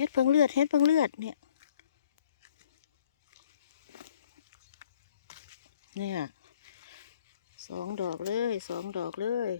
เฮ็ดเพิงเลือดเฮ็ดเพิงเลือดเนี่ย เนี่ยสองดอกเลยสองดอกเลย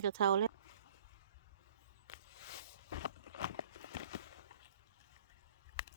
นี่ก็เท่าแล้ว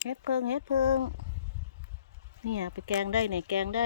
เฮ็ดเพิงเฮ็ดเพิงเนี่ยไปแกงได้ไหนแกงได้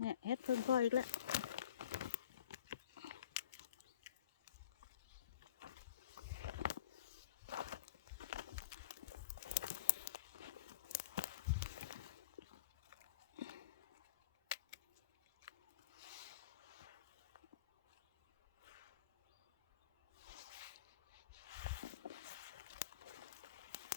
เนี่ยเฮ็ดเพิ่งพ่ออีกแล้ว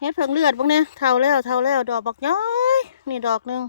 เฮ็ดเพิงเลือดบ้างเนี่ยเท่าแล้วเท่าแล้วดอกบักย้อยนี่ดอกหนึ่ง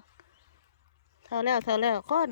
เท่าแล้วเท่าแล้วก้อน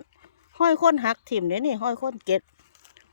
ห้อยค้นหักถิ่มเด้นี่ห้อยค้นเก็บ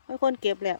ห้อยค้นเก็บแล้ว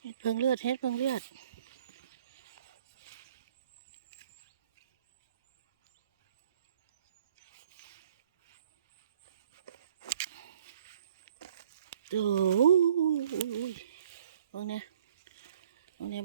เฮ็ดเพิงเลือดเฮ็ดเพิงเลือดโอ้ยบางเนี่ย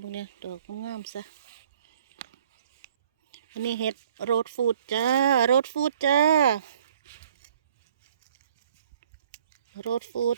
บางเนี่ยบางเนี่ยดอกงามซะอันนี้เห็ดโรดฟูดจ้าโรดฟูดจ้าโรดฟูด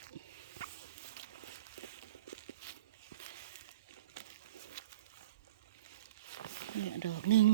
เนี่ยดอกหนึ่ง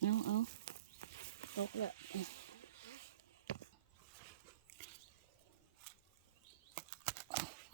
เอาเอาตกล้ว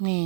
นี่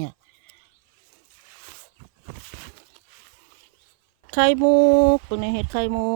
ไข่มุกเป็นไงเห็ดไข่มุ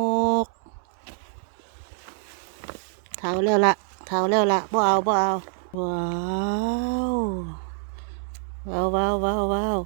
กเท้าแล้วละเท้าแล้วละบ่เอาบ่เอาว้าวว้าวว้าวว้าวว้าว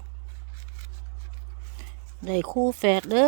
ได้คู่แฝดเด้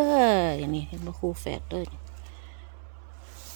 อนี้เห็นบ่คู่แฝดเด้อ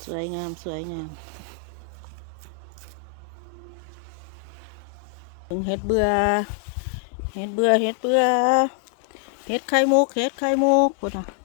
สวยงามสวยงามถึงเห็ดเบื่อเห็ดเบื่อเห็ดเบื่อเห็ดไข่มุกเห็ดไข่มุกพุ่นน่ะ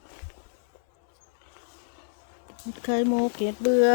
เห็ดไข่มุกเห็ดเบื่อ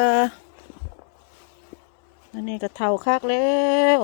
อันนี้ก็เท่าคักแล้ว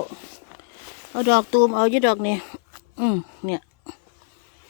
เอาดอกตูมเอายี่ดอกนี่อืมเนี่ย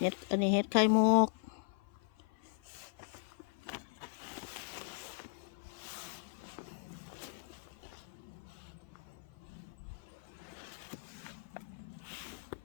เห็ดอันนี้เห็ดไข่มุก